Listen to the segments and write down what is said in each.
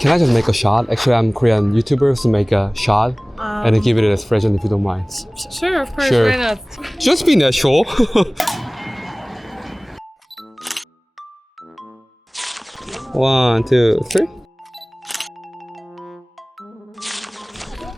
Can I just make a shot? Actually, I'm Korean YouTuber, so make a shot and then give it as present if you don't mind. Sure, of course, Sure. why not? Just be natural. One, two, three.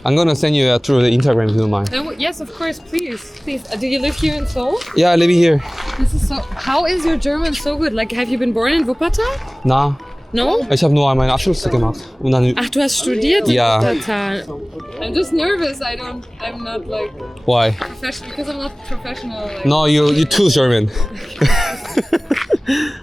I'm gonna send you uh, through the Instagram if you don't mind. No, yes, of course, please, please. Uh, do you live here in Seoul? Yeah, I live here. This is so. How is your German so good? Like, have you been born in Wuppertal? Na, No. ich habe nur meinen Abschluss gemacht. Und dann, Ach, du hast studiert Ja. Wuppertal. I'm just nervous. I don't. I'm not like why? professional because I'm not professional. Like, No, you you too German.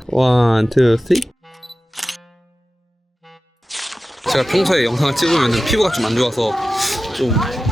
One, two, three. 제가 평소에 영상을 찍으면 피부가 좀 안 좋아서 좀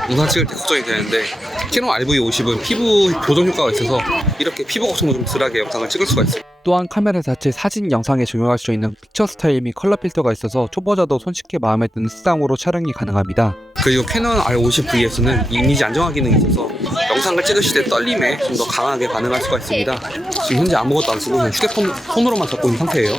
영상 찍을 때 걱정이 되는데 캐논 RV50은 피부 보정 효과가 있어서 이렇게 피부 걱정도 좀 덜하게 영상을 찍을 수가 있어요. 또한 카메라 자체 사진 영상에 적용할 수 있는 픽처 스타일 및 컬러 필터가 있어서 초보자도 손쉽게 마음에 드는 색상으로 촬영이 가능합니다. 그리고 캐논 R50vs는 이미지 안정화 기능이 있어서 영상을 찍으실 때 떨림에 좀 더 강하게 반응할 수가 있습니다. 지금 현재 아무것도 안 쓰고 휴대폰 손으로만 잡고 있는 상태예요.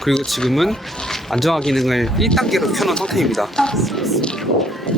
그리고 지금은 안정화 기능을 1단계로 켜놓은 상태입니다.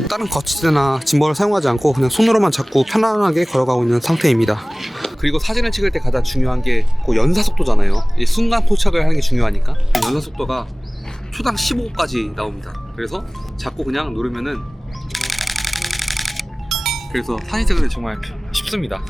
다른 거치대나 짐벌을 사용하지 않고 그냥 손으로만 잡고 편안하게 걸어가고 있는 상태입니다. 그리고 사진을 찍을 때 가장 중요한 게 그 연사 속도잖아요. 이 순간 포착을 하는 게 중요하니까 연사 속도가 초당 15까지 나옵니다. 그래서 잡고 그냥 누르면은 그래서 사진 찍을 때 정말 쉽습니다.